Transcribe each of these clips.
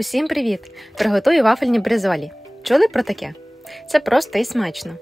Усім привіт! Приготую вафельні бризолі. Чули про таке? Це просто і смачно.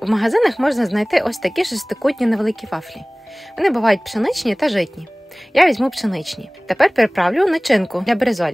В магазинах можна знайти ось такі шестикутні невеликі вафлі. Вони бувають пшеничні та житні. Я візьму пшеничні. Тепер переправлю начинку для бризоль.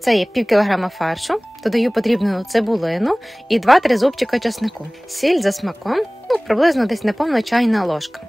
Це є пів кілограма фаршу, додаю потрібну цибулину і 2-3 зубчика чеснику. Сіль за смаком, ну приблизно десь неповна чайна ложка,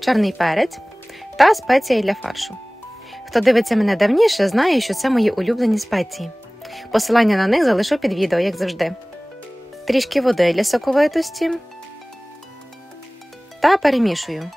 чорний перець та спеції для фаршу. Хто дивиться мене давніше, знає, що це мої улюблені спеції. Посилання на них залишу під відео, як завжди. Трішки води для соковитості та перемішую.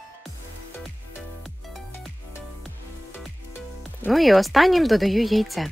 Ну і останнім додаю яйце.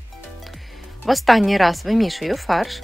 В останній раз вимішую фарш.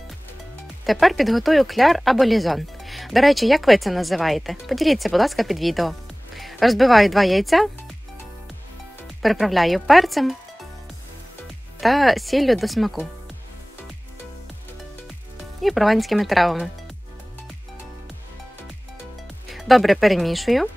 Тепер підготую кляр або лізон. До речі, як ви це називаєте? Поділіться, будь ласка, під відео. Розбиваю два яйця, приправляю перцем та сіллю до смаку. І прованськими травами. Добре перемішую.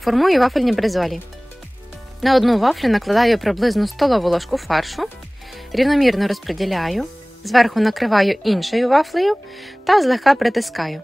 Формую вафельні бризолі. На одну вафлю накладаю приблизно столову ложку фаршу, рівномірно розподіляю, зверху накриваю іншою вафлею та злегка притискаю.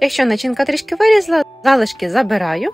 Якщо начинка трішки вирізла, залишки забираю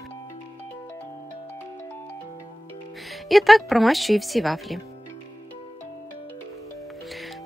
і так промащую всі вафлі.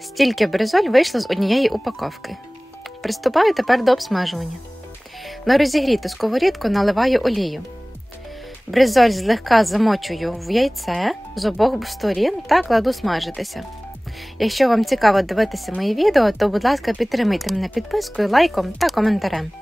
Стільки бризоль вийшло з однієї упаковки. Приступаю тепер до обсмажування. На розігріту сковорідку наливаю олію. Бризоль злегка замочую в яйце з обох сторін та кладу смажитися. Якщо вам цікаво дивитися мої відео, то, будь ласка, підтримайте мене підпискою, лайком та коментарем.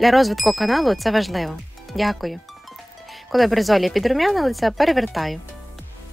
Для розвитку каналу це важливо. Дякую. Коли бризолі підрум'янилися, перевертаю.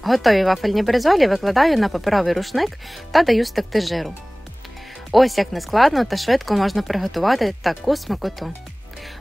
Готові вафельні бризолі викладаю на паперовий рушник та даю стекти жиру. Ось як нескладно та швидко можна приготувати таку смакоту.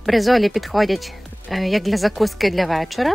Бризолі підходять е, як для закуски для вечора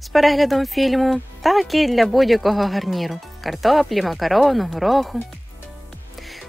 з переглядом фільму, так і для будь-якого гарніру картоплі, макарону, гороху.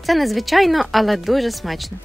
Це незвичайно, але дуже смачно.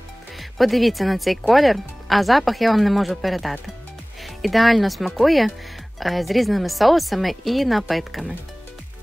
Подивіться на цей колір, а запах я вам не можу передати. Ідеально смакує е, з різними соусами і напитками.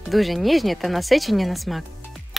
Дуже ніжні та насичені на смак.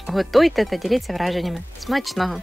Готуйте та діліться враженнями. Смачного!